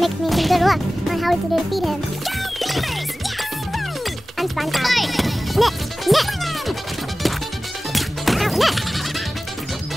make me some good luck on how to defeat him. I'm SpongeBob. Next, next. Ow, next.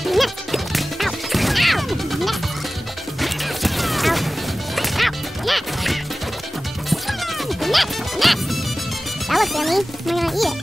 Next. Ow, ow, next. Ow, ow, next. Next, next. That looks yummy. I gonna eat it?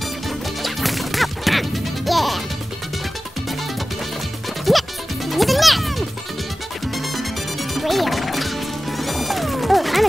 Ow, ah, yeah.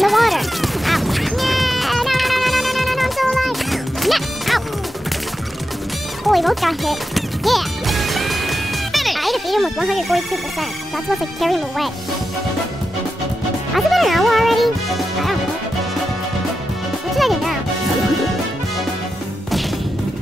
the water. Ow. Yeah, no, no, no, no, no, no, no, I'm so alive. Yeah, ow. Oh, we both got hit. Yeah. Finish. I defeated him with 142%. That's supposed to carry him away. Has it been an hour already? I don't know. What should I do now?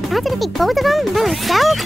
I have to defeat both of them by myself?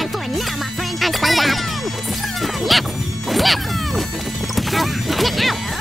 I'm for now, my friend. I'm SpongeBob. Yes! Yes! Ow! Ow!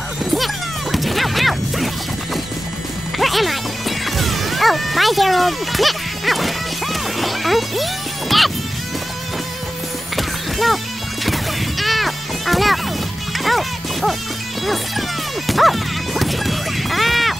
Oh, bye, Gerald. Huh? No! Ow! Oh no! Oh! Oh! Oh! Oh! Ow!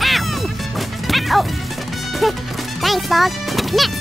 Ow! Ow! Thanks, Bob. Next!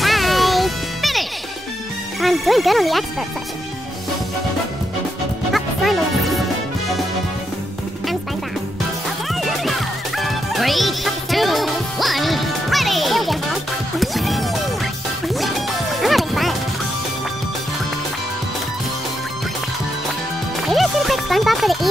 Bye! Finish. I'm doing good on the expert session.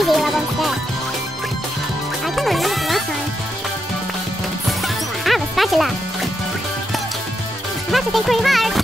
Easy. I can't remember from last time. I have a spatula. I have to think pretty hard.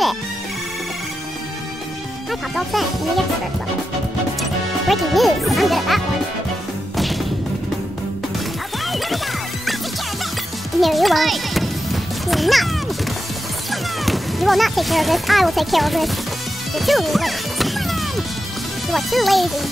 I popped all 10 in the expert level. Breaking news! I'm good at that one. Okay, here we go. No, you won't. You will not. You will not take care of this. I will take care of this. You're too lazy. You are too lazy.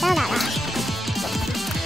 Da, da.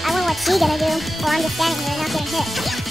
I wonder what she's gonna do, Well, I'm just standing here and not getting hit.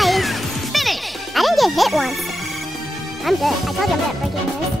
Bye. Finish. I didn't get hit once. I'm good. I told you I'm good at breaking news.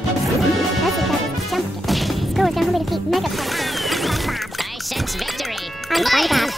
That's because jump again. School is gonna help me defeat Megapod soon. I sense victory. I'm SpongeBob.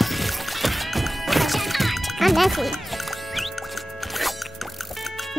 I'm messy.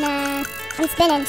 Nah, I'm spinning.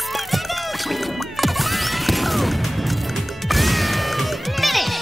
Finish.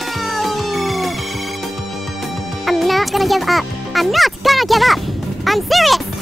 I'm not gonna give up. I'm not gonna give up. I'm serious.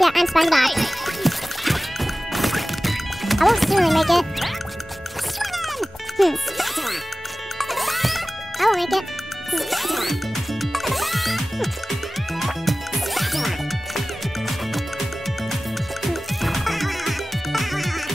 Yeah, I'm SpongeBob. I won't certainly make it. Hmm. I won't make it. Hmm.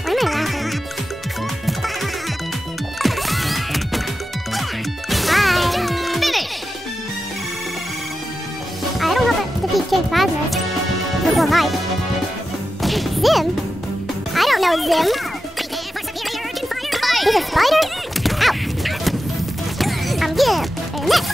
Why am I laughing? Bye. Finish. I don't know how to defeat King Before life. Zim? I don't know Zim. He's a spider? Ow! I'm good. Next!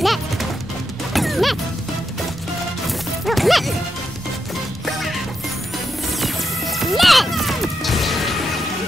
Next! Next! No, next! Next!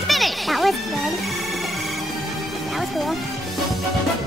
Finish. That was good. That was cool.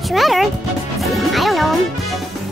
Shredder? I don't know him.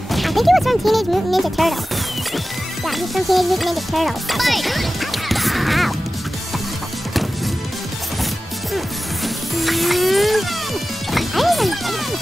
I think he was from Teenage Mutant Ninja Turtles. Yeah, he's from Teenage Mutant Ninja Turtles. That's it. Ow. Hmm. I didn't even.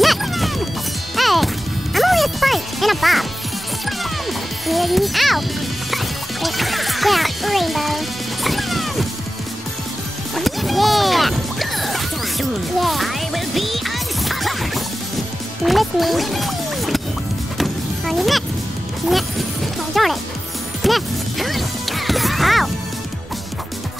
Next. Hey, I'm only a sponge and a bob. Ow. Yeah, rainbow. Yeah. Soon, Yeah. I will be unstoppable. Missed me.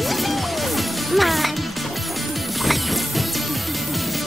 Come on.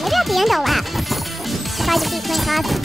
Maybe at the end I'll laugh. If I defeat Twin Cosmo.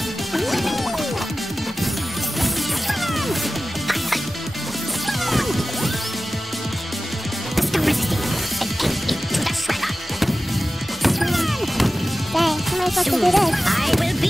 Dang, how am I supposed to do this? I will be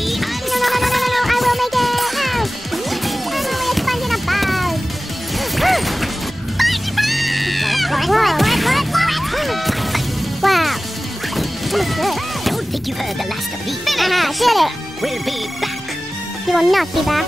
Don't think you've heard the last of me. Aha, shut it. We'll be back. You will not be back.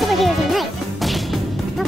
Superheroes are nice. Oh.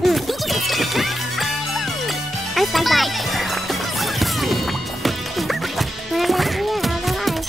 Mm. I'm Spongebob. Whenever I see you, I'll go live.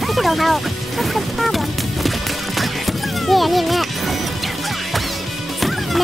This will help. What's the problem? Yeah, I need an. Oh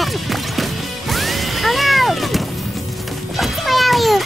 no! My alley!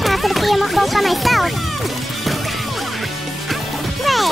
I have to by myself. Yeah.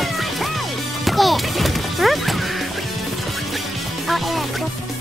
Huh? Oh, yeah.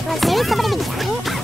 Was, maybe somebody?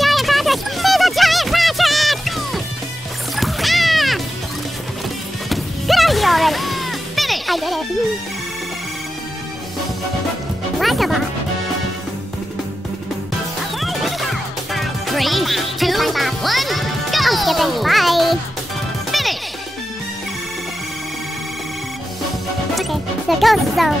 the ghost zone.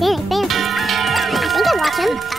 Danny Phantom. I think I watch him.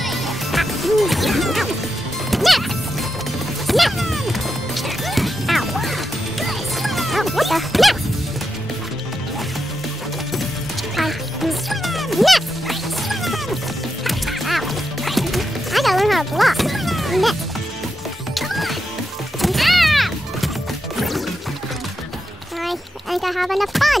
think I have enough fun.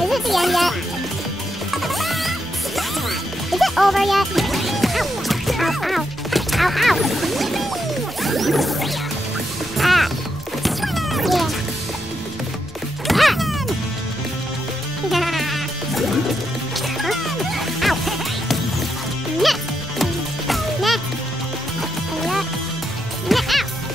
Is it the end yet? Is it over yet? Ow, ow, ow, ow. ow.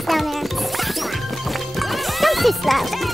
Crocodiles down there. Don't too slow.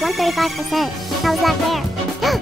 135%. How's that there?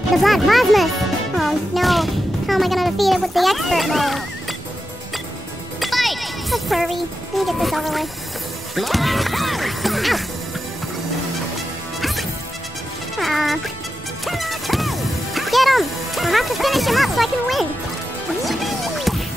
the Black Plasmius! Oh no. How am I gonna defeat it with the expert mode? Fight! Let's hurry. Let me get this over with. Ah. Get him! I'll have to finish him up so I can win.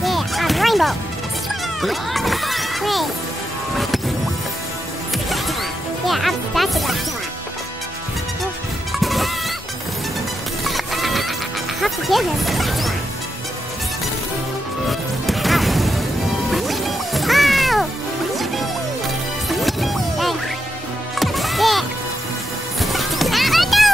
Yeah, I'm Rainbow. Hey. Yeah, I'm have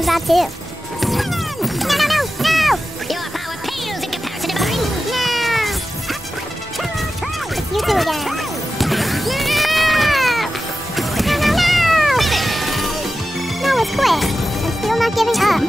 I am SpongeBob too. No, no, no, no! Your power pales in comparison to mine! No! You two again. No! No, no, no! No, it's quick. I'm still not giving up.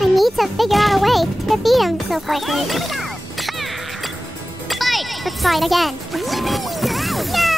I need to figure out a way to defeat him so quickly. Let's fight again. No! No!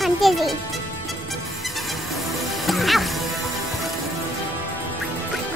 I'm dizzy.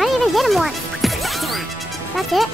I didn't even hit him once. That's it.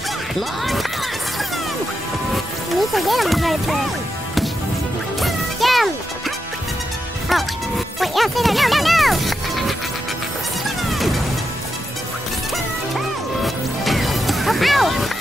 I need to hit him very quick. Get him! Oh. Wait, yeah, stay there. No, no, no! Oh, ow!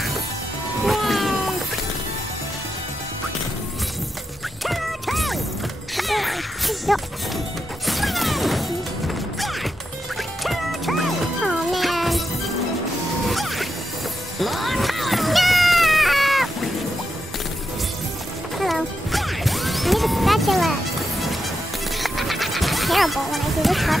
Terrible when I do this part.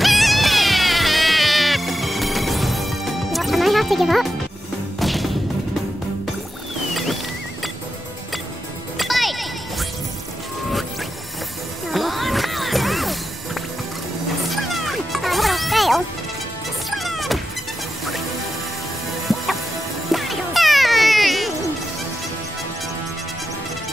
What, I have to give up.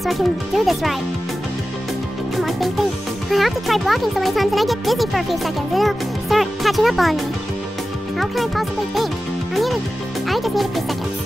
So I can do this right. Come on, think, think. I have to try blocking so many times and I get dizzy for a few seconds and it'll start catching up on me. How can I possibly think? I need a, I just need a few seconds.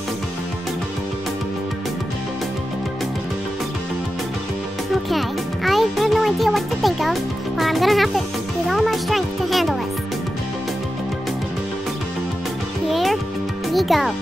Okay, I have no idea what to think of, but I'm gonna have to use all my strength to handle this. Here we go?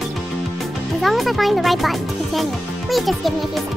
As long as I find the right button to continue. Please just give me a few seconds.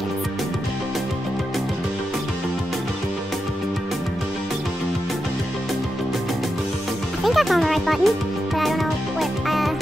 Think I found the right button, but I don't know where, uh,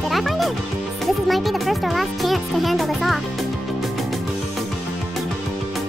did I find it? So this is, might be the first or last chance to handle this off.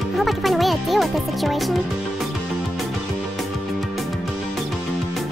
I hope I can find a way to deal with this situation.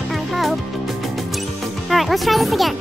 I hope. Alright, let's try this again.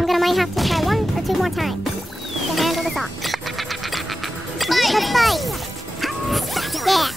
I'm gonna might have to try one or two more times to handle this off. Let's fight! Yeah!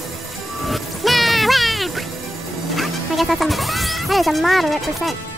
Nah, wah! I guess that's a, that is a moderate percent.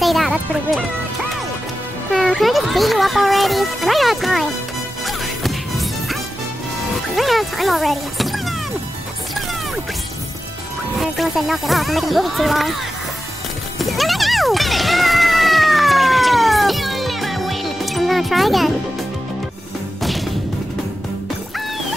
Say that. That's pretty rude. Uh, can I just beat you up already? I'm running out of time. I'm running out of time already. I was gonna say knock it off. I'm making the movie too long. No, no, no! No! I'm gonna try again.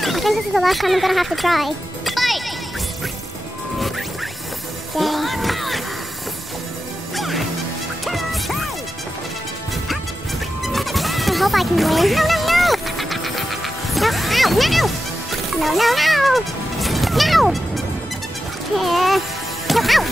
I think this is the last time I'm gonna have to try. I can win. No, no, no! No, ow, no! No, no, no! No! Yeah. No, ow!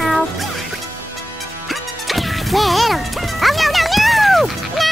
Ow. Yeah. Oh, no, no, no! No!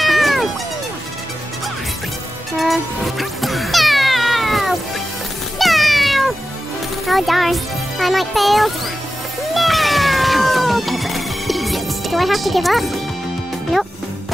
Uh, no! No! Oh, darn. I might fail. No! Do I have to give up?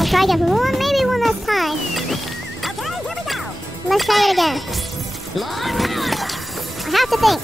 Try again. Maybe one last time. Okay, here we go. Let's try it again. I have to think.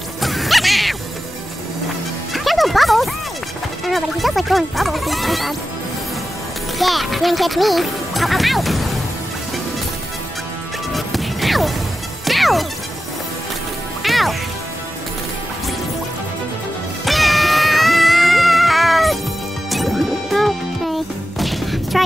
Can't blow bubbles. I don't know, but he does like blowing bubbles, he's. Yeah, you didn't catch me. Ow, ow. Ow.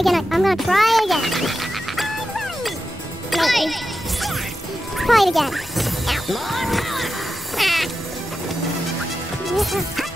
Try again. I'm gonna try it again. Maybe. Try it again.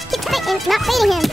Keep fighting, not baiting him.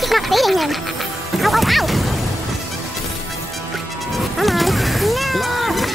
Keep not baiting him. Ow, ow, ow. Come on. No.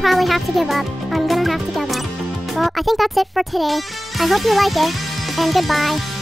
Probably have to give up. I'm gonna have to give up. Well, I think that's it for today. I hope you like it, and goodbye.